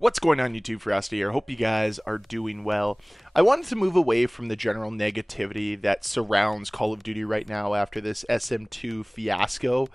What's going on YouTube Ferocity here? Hope you guys are doing well. I wanted to move away from the general negativity that surrounds Call of Duty right now after this SM2 fiasco,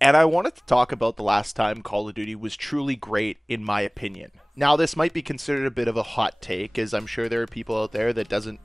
and I wanted to talk about the last time Call of Duty was truly great in my opinion. Now this might be considered a bit of a hot take as I'm sure there are people out there that doesn't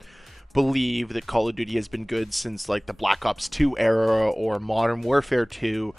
believe that Call of Duty has been good since like the Black Ops 2 era or Modern Warfare 2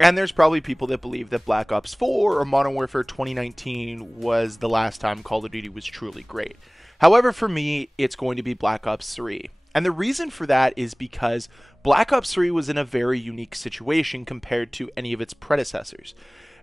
and there's probably people that believe that Black Ops 4 or Modern Warfare 2019 was the last time Call of Duty was truly great. However, for me, it's going to be Black Ops 3. And the reason for that is because Black Ops 3 was in a very unique situation compared to any of its predecessors.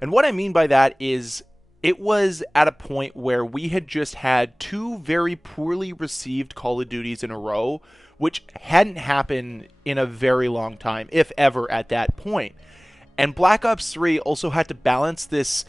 And what I mean by that is it was at a point where we had just had two very poorly received Call of Duties in a row, which hadn't happened in a very long time, if ever at that point. And Black Ops 3 also had to balance this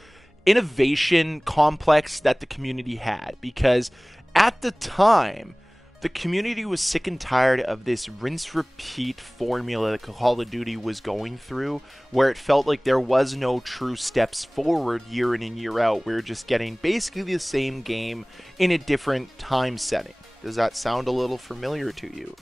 innovation complex that the community had because at the time, the community was sick and tired of this rinse repeat formula that Call of Duty was going through, where it felt like there was no true steps forward year in and year out. We were just getting basically the same game in a different time setting. Does that sound a little familiar to you?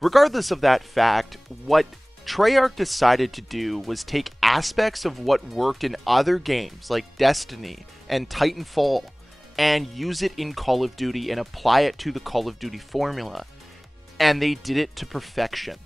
Regardless of that fact, what Treyarch decided to do was take aspects of what worked in other games like Destiny and Titanfall and use it in Call of Duty and apply it to the Call of Duty formula. And they did it to perfection.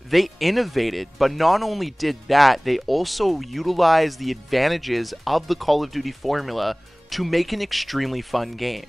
They innovated, but not only did that, they also utilized the advantages of the Call of Duty formula to make an extremely fun game.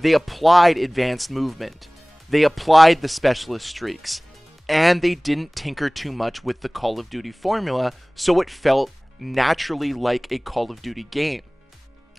They applied advanced movement. They applied the specialist streaks and they didn't tinker too much with the Call of Duty formula, so it felt naturally like a Call of Duty game.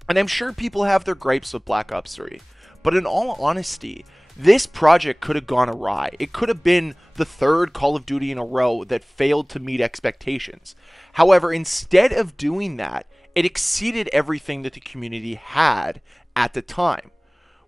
And I'm sure people have their gripes with Black Ops 3, but in all honesty, this project could have gone awry. It could have been the third Call of Duty in a row that failed to meet expectations. However, instead of doing that, it exceeded everything that the community had at the time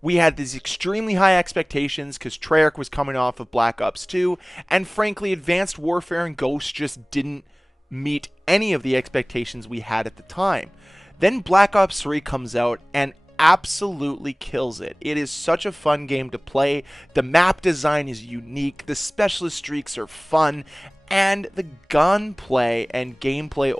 we had these extremely high expectations because Treyarch was coming off of Black Ops 2, and frankly, Advanced Warfare and Ghost just didn't meet any of the expectations we had at the time. Then Black Ops 3 comes out and absolutely kills it. It is such a fun game to play. The map design is unique, the specialist streaks are fun, and the gunplay and gameplay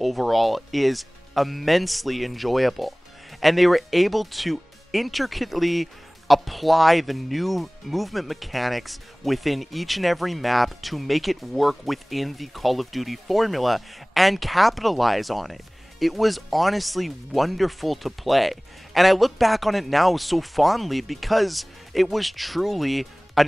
overall is immensely enjoyable. And they were able to intricately apply the new movement mechanics within each and every map to make it work within the Call of Duty formula and capitalize on it. It was honestly wonderful to play. And I look back on it now so fondly because it was truly an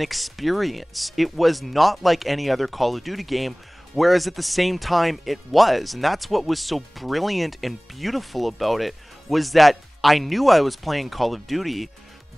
experience. It was not like any other Call of Duty game, whereas at the same time it was. And that's what was so brilliant and beautiful about it was that I knew I was playing Call of Duty,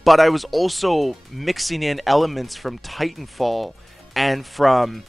but I was also mixing in elements from Titanfall and from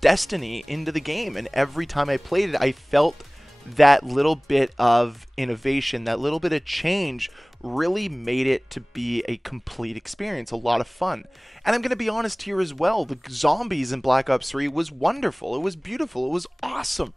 Destiny into the game. And every time I played it, I felt that little bit of innovation, that little bit of change really made it to be a complete experience, a lot of fun. And I'm going to be honest here as well, the zombies in Black Ops 3 was wonderful. It was beautiful. It was awesome.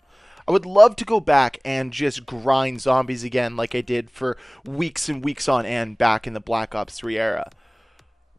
I would love to go back and just grind zombies again like I did for weeks and weeks on end back in the Black Ops 3 era.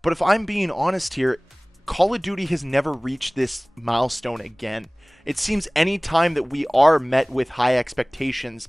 But if I'm being honest here, Call of Duty has never reached this milestone again. It seems any time that we are met with high expectations,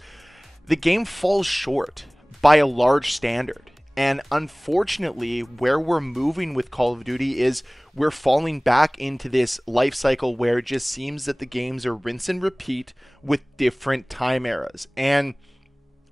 the game falls short by a large standard. And unfortunately, where we're moving with Call of Duty is we're falling back into this life cycle where it just seems that the games are rinse and repeat with different time eras. And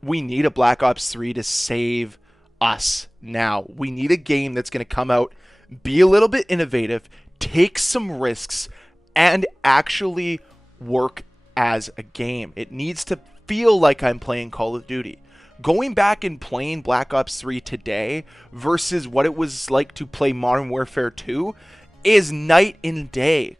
we need a Black Ops 3 to save us now. We need a game that's going to come out, be a little bit innovative, take some risks, and actually work as a game. It needs to feel like I'm playing Call of Duty going back and playing Black Ops 3 today versus what it was like to play Modern Warfare 2 is night and day.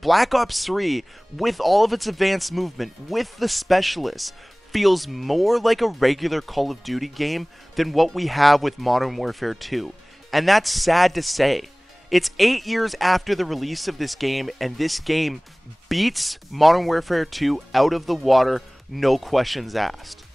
Black Ops 3, with all of its advanced movement, with the specialists, feels more like a regular Call of Duty game than what we have with Modern Warfare 2. And that's sad to say. It's eight years after the release of this game, and this game beats Modern Warfare 2 out of the water, no questions asked.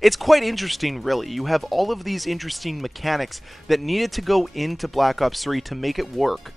It's quite interesting, really. You have all of these interesting mechanics that needed to go into Black Ops 3 to make it work,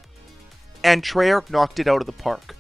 and Treyarch knocked it out of the park.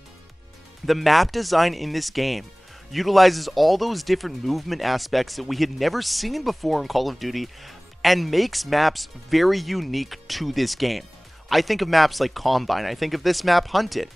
The map design in this game utilizes all those different movement aspects that we had never seen before in Call of Duty and makes maps very unique to this game. I think of maps like Combine, I think of this map Hunted.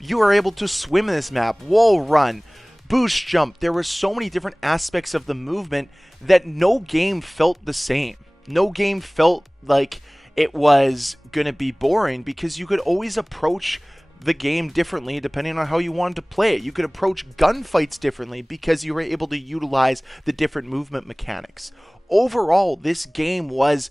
You are able to swim in this map, wall run, boost jump. There were so many different aspects of the movement that no game felt the same. No game felt like it was going to be boring because you could always approach the game differently depending on how you wanted to play it. You could approach gunfights differently because you were able to utilize the different movement mechanics. Overall, this game was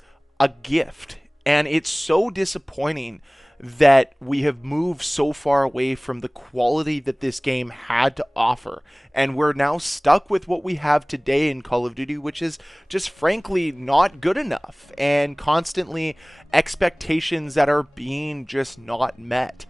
a gift, and it's so disappointing that we have moved so far away from the quality that this game had to offer. And we're now stuck with what we have today in Call of Duty, which is just frankly not good enough and constantly expectations that are being just not met.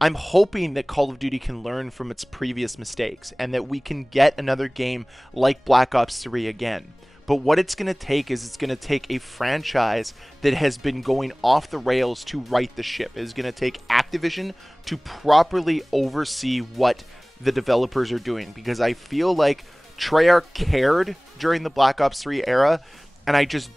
I'm hoping that Call of Duty can learn from its previous mistakes and that we can get another game like Black Ops 3 again. But what it's going to take is it's going to take a franchise that has been going off the rails to right the ship. It is going to take Activision to properly oversee what the developers are doing because I feel like Treyarch cared during the Black Ops 3 era and I just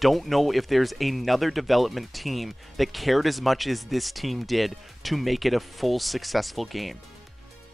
don't know if there's another development team that cared as much as this team did to make it a full successful game.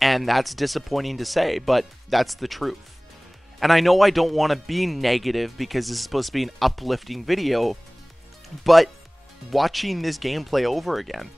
And that's disappointing to say, but that's the truth. And I know I don't want to be negative because this is supposed to be an uplifting video, but watching this gameplay over again,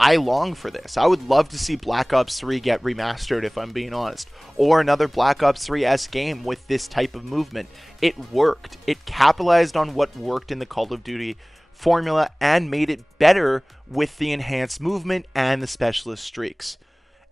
I long for this. I would love to see Black Ops 3 get remastered, if I'm being honest, or another Black Ops 3S game with this type of movement. It worked. It capitalized on what worked in the Call of Duty formula and made it better with the enhanced movement and the specialist streaks.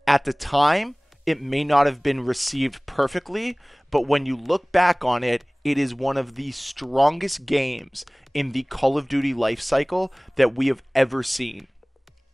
At the time, it may not have been received perfectly, but when you look back on it, it is one of the strongest games in the Call of Duty life cycle that we have ever seen.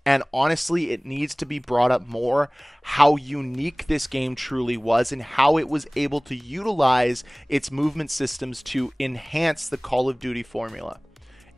And honestly, it needs to be brought up more how unique this game truly was and how it was able to utilize its movement systems to enhance the Call of Duty formula.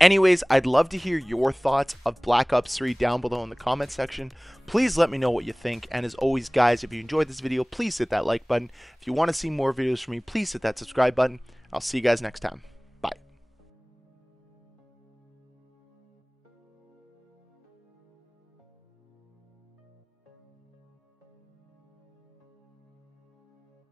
Anyways, I'd love to hear your thoughts of Black Ops 3 down below in the comment section. Please let me know what you think. And as always, guys, if you enjoyed this video, please hit that like button. If you want to see more videos from me, please hit that subscribe button. I'll see you guys next time.